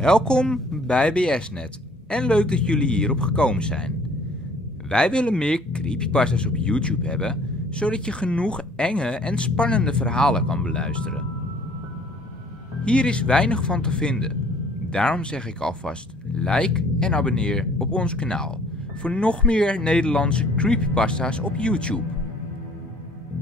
Welkom bij BSNet en leuk dat jullie hierop gekomen zijn. Wij willen meer creepypastas op YouTube hebben, zodat je genoeg enge en spannende verhalen kan beluisteren. Hier is weinig van te vinden, daarom zeg ik alvast like en abonneer op ons kanaal voor nog meer Nederlandse creepypasta's op YouTube.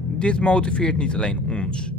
Dit motiveert niet alleen ons,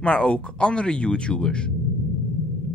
maar ook andere YouTubers.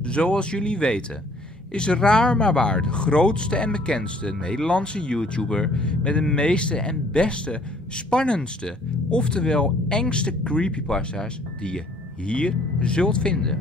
Zoals jullie weten is Raar maar Waar de grootste en bekendste Nederlandse YouTuber met de meeste en beste, spannendste, oftewel engste creepypasta's die je hier zult vinden.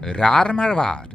Raar maar Waar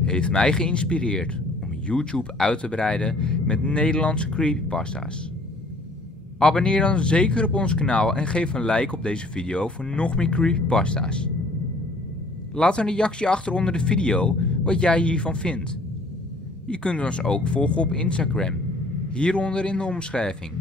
heeft mij geïnspireerd om YouTube uit te breiden met Nederlandse creepypasta's. Abonneer dan zeker op ons kanaal en geef een like op deze video voor nog meer creepypasta's. Laat een reactie achter onder de video wat jij hiervan vindt. Je kunt ons ook volgen op Instagram, hieronder in de omschrijving.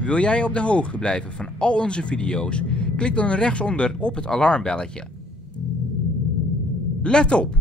Wil jij op de hoogte blijven van al onze video's? Klik dan rechtsonder op het alarmbelletje. Let op!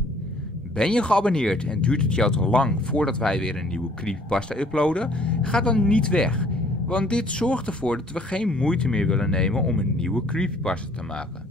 Ben je geabonneerd en duurt het jou te lang voordat wij weer een nieuwe creepypasta uploaden? Ga dan niet weg, want dit zorgt ervoor dat we geen moeite meer willen nemen om een nieuwe creepypasta te maken.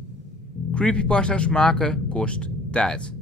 Creepypasta's maken kost tijd.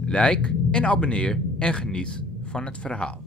Like en abonneer en geniet van het verhaal.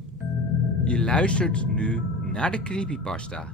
Je luistert nu naar de creepypasta.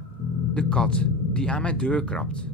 De kat die aan mijn deur krabt.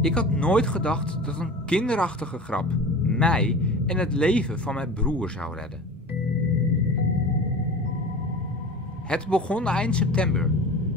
Ik had nooit gedacht dat een kinderachtige grap mij en het leven van mijn broer zou redden. Het begon eind september.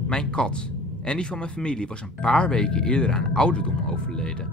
Mijn kat en die van mijn familie was een paar weken eerder aan ouderdom overleden.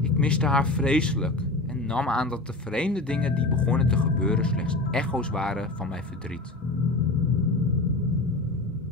Ik miste haar vreselijk en nam aan dat de vreemde dingen die begonnen te gebeuren slechts echo's waren van mijn verdriet.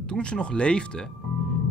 Toen ze nog leefde,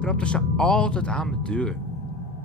krabde ze altijd aan mijn deur,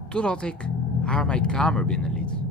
totdat ik haar mijn kamer binnenliet.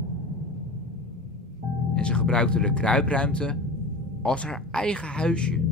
En ze gebruikte de kruipruimte als haar eigen huisje.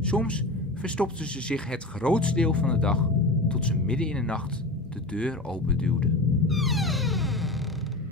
Soms verstopte ze zich het grootste deel van de dag tot ze midden in de nacht de deur openduwde.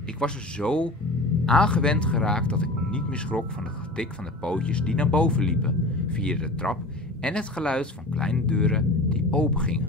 Ik was er zo aangewend geraakt dat ik niet meer schrok van het getik van de pootjes die naar boven liepen via de trap en het geluid van kleine deuren die opengingen.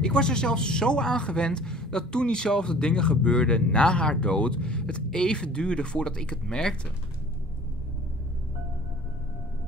Ik was er zelfs zo aangewend dat toen diezelfde dingen gebeurden na haar dood, het even duurde voordat ik het merkte.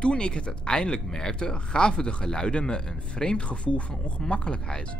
Toen ik het uiteindelijk merkte, gaven de geluiden me een vreemd gevoel van ongemakkelijkheid,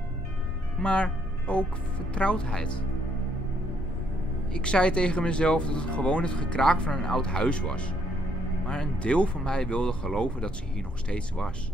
maar ook vertrouwdheid. Ik zei tegen mezelf dat het gewoon het gekraak van een oud huis was, maar een deel van mij wilde geloven dat ze hier nog steeds was.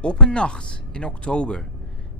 Op een nacht in oktober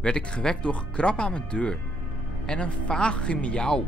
werd ik gewekt door gekrap aan mijn deur en een vaag gemiauw.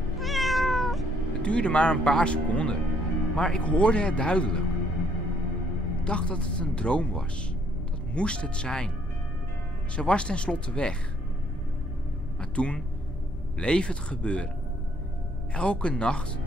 Het duurde maar een paar seconden, maar ik hoorde het duidelijk. Ik dacht dat het een droom was. Dat moest het zijn. Ze was tenslotte weg. Maar toen bleef het gebeuren. Elke nacht,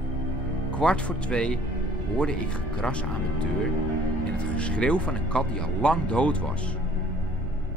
kwart voor twee, hoorde ik gekras aan mijn deur en het geschreeuw van een kat die al lang dood was.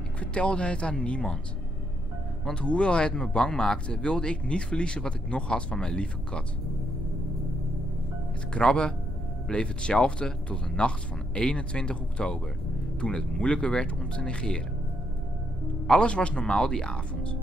Ik vertelde het aan niemand. Want hoewel het me bang maakte, wilde ik niet verliezen wat ik nog had van mijn lieve kat. Het krabben bleef hetzelfde tot de nacht van 21 oktober, toen het moeilijker werd om te negeren. Alles was normaal die avond.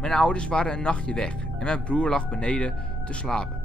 Mijn ouders waren een nachtje weg en mijn broer lag beneden te slapen.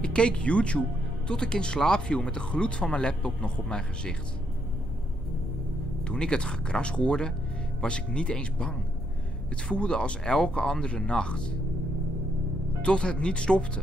Ik keek YouTube tot ik in slaap viel met de gloed van mijn laptop nog op mijn gezicht. Toen ik het gekras hoorde, was ik niet eens bang. Het voelde als elke andere nacht. Tot het niet stopte.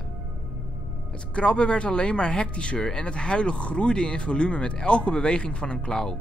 Het krabben werd alleen maar hectischer en het huilen groeide in volume met elke beweging van een klauw.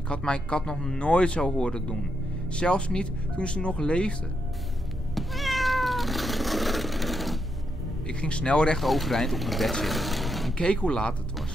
Ik had mijn kat nog nooit zo horen doen, zelfs niet toen ze nog leefde. Ik ging snel recht overeind op mijn bed zitten en keek hoe laat het was.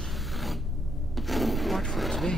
Kwart voor twee,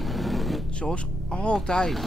zoals altijd.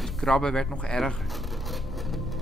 Het krabben werd nog erger.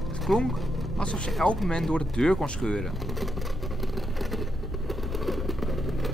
Het klonk alsof ze elk moment door de deur kon scheuren.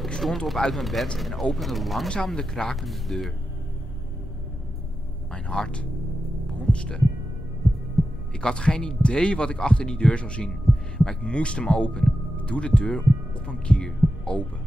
Ik stond op uit mijn bed en opende langzaam de krakende deur. Mijn hart bonste. Ik had geen idee wat ik achter die deur zou zien, maar ik moest hem openen. Ik doe de deur op een kier open.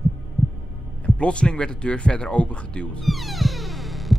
En plotseling werd de deur verder opengeduwd.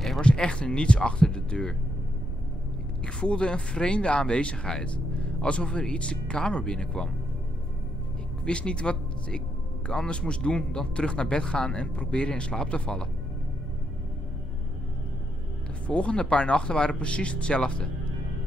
Er was echter niets achter de deur. Ik voelde een vreemde aanwezigheid, alsof er iets de kamer binnenkwam. Ik wist niet wat ik anders moest doen dan terug naar bed gaan en proberen in slaap te vallen. De volgende paar nachten waren precies hetzelfde.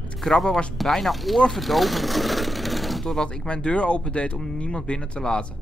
Het krabben was bijna oorverdovend totdat ik mijn deur opendeed om niemand binnen te laten.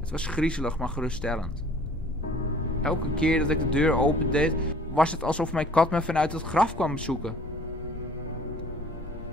Het was griezelig, maar geruststellend. Elke keer dat ik de deur opendeed, was het alsof mijn kat me vanuit het graf kwam bezoeken.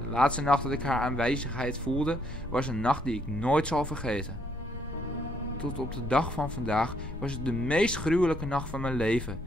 De laatste nacht dat ik haar aanwezigheid voelde, was een nacht die ik nooit zal vergeten. Tot op de dag van vandaag was het de meest gruwelijke nacht van mijn leven.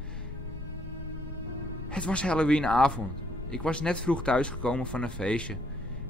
Het was Halloweenavond. Ik was net vroeg thuisgekomen van een feestje,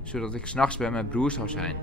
zodat ik s'nachts bij mijn broer zou zijn,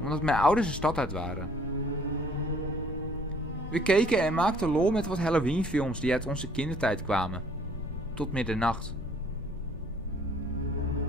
omdat mijn ouders de stad uit waren. We keken en maakten lol met wat Halloween-films die uit onze kindertijd kwamen, tot middernacht.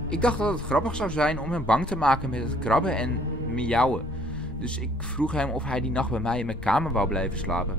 Ik dacht dat het grappig zou zijn om hem bang te maken met het krabben en miauwen, dus ik vroeg hem of hij die nacht bij mij in mijn kamer wou blijven slapen.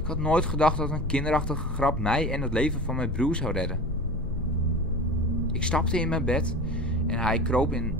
Ik had nooit gedacht dat een kinderachtige grap mij en het leven van mijn broer zou redden. Ik stapte in mijn bed en hij kroop in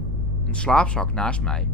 een slaapzak naast mij.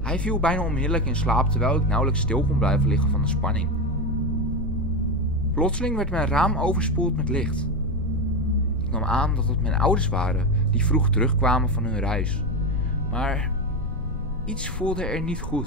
Hij viel bijna onmiddellijk in slaap terwijl ik nauwelijks stil kon blijven liggen van de spanning. Plotseling werd mijn raam overspoeld met licht. Ik nam aan dat het mijn ouders waren die vroeg terugkwamen van hun reis. Maar iets voelde er niet goed.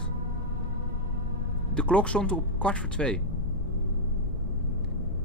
De klok stond op kwart voor twee.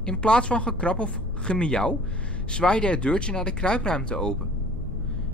In plaats van gekrap of gemiauw zwaaide het deurtje naar de kruipruimte open.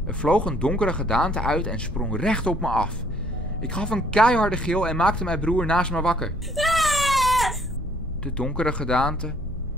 Er vloog een donkere gedaante uit en sprong recht op me af. Ik gaf een keiharde gil en maakte mijn broer naast me wakker. De donkere gedaante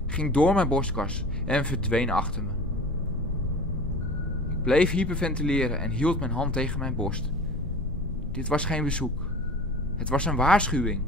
ging door mijn borstkas en verdween achter me. Bleef hyperventileren en hield mijn hand tegen mijn borst. Dit was geen bezoek. Het was een waarschuwing.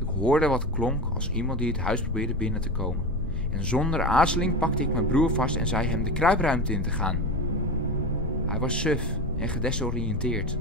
Ik hoorde wat klonk als iemand die het huis probeerde binnen te komen. En zonder aarzeling pakte ik mijn broer vast en zei hem de kruipruimte in te gaan. Hij was suf en gedesoriënteerd,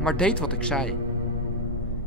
maar deed wat ik zei.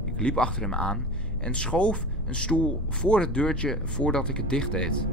Ik liep achter hem aan en schoof een stoel voor het deurtje voordat ik het dicht deed.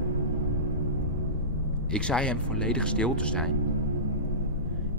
Ik zei hem volledig stil te zijn.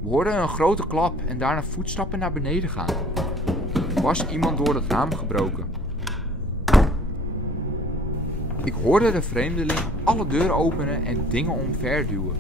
We hoorden een grote klap en daarna voetstappen naar beneden gaan. Was iemand door het raam gebroken. Ik hoorde de vreemdeling alle deuren openen en dingen omverduwen.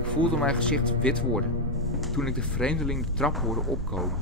Ik voelde mijn gezicht wit worden toen ik de vreemdeling de trap hoorde opkomen.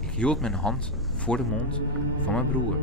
Ik hield mijn hand voor de mond van mijn broer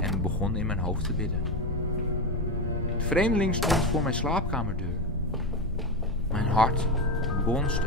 en begon in mijn hoofd te bidden. De vreemdeling stond voor mijn slaapkamerdeur. Mijn hart bonste.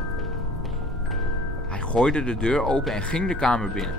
Hij gooide de deur open en ging de kamer binnen.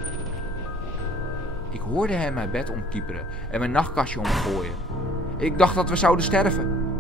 Ik hoorde hem mijn bed omkieperen en mijn nachtkastje omgooien. Ik dacht dat we zouden sterven.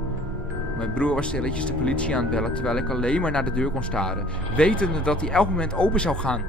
Mijn broer was stilletjes de politie aan het bellen terwijl ik alleen maar naar de deur kon staren, wetende dat die elk moment open zou gaan.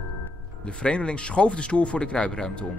De vreemdeling schoof de stoel voor de kruipruimte om.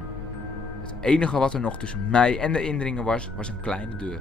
Het enige wat er nog tussen mij en de indringer was, was een kleine deur.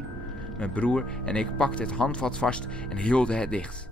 Mijn broer en ik pakten het handvat vast en hielden het dicht.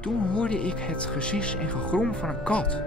Toen hoorde ik het gesis en gegrom van een kat.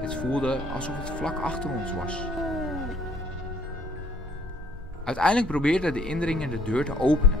Het voelde alsof het vlak achter ons was. Uiteindelijk probeerde de indringer de deur te openen.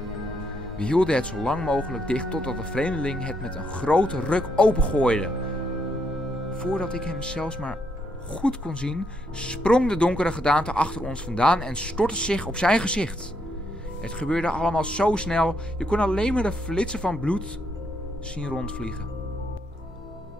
We hielden het zo lang mogelijk dicht totdat de vreemdeling het met een grote ruk opengooide. Voordat ik hem zelfs maar goed kon zien, sprong de donkere gedaante achter ons vandaan en stortte zich op zijn gezicht. Het gebeurde allemaal zo snel, je kon alleen maar de flitsen van bloed zien rondvliegen.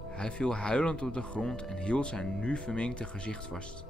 Hij viel huilend op de grond en hield zijn nu verminkte gezicht vast.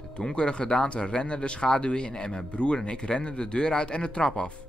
De donkere gedaante rende de schaduw in en mijn broer en ik renden de deur uit en de trap af.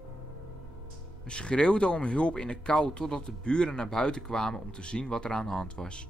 We schreeuwden om hulp in de kou totdat de buren naar buiten kwamen om te zien wat er aan de hand was.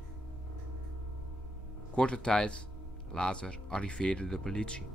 Korte tijd later arriveerde de politie.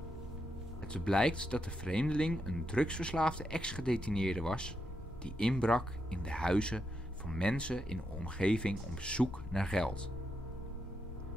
Het blijkt dat de vreemdeling een drugsverslaafde ex-gedetineerde was die inbrak in de huizen van mensen in de omgeving op zoek naar geld.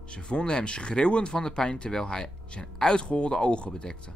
Ze vonden hem schreeuwend van de pijn terwijl hij zijn uitgeholde ogen bedekte.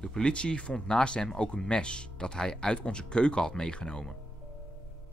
De politie vond naast hem ook een mes dat hij uit onze keuken had meegenomen.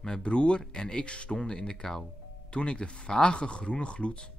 Mijn broer en ik stonden in de kou toen ik de vage groene gloed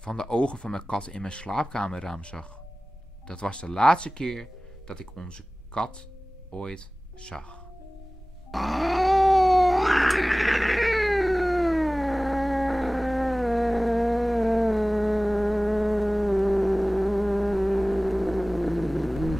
van de ogen van mijn kat in mijn slaapkamerraam zag. Dat was de laatste keer dat ik onze kat ooit zag.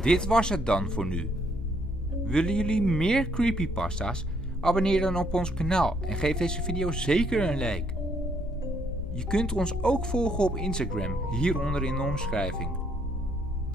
Dit was het dan voor nu. Willen jullie meer creepypasta's? Abonneer dan op ons kanaal en geef deze video zeker een like. Je kunt ons ook volgen op Instagram, hieronder in de omschrijving.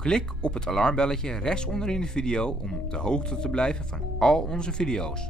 Klik op het alarmbelletje rechtsonder in de video om op de hoogte te blijven van al onze video's.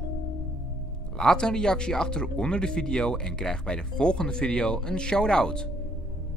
Laat een reactie achter onder de video en krijg bij de volgende video een shout-out.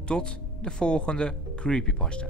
Tot de volgende creepypasta.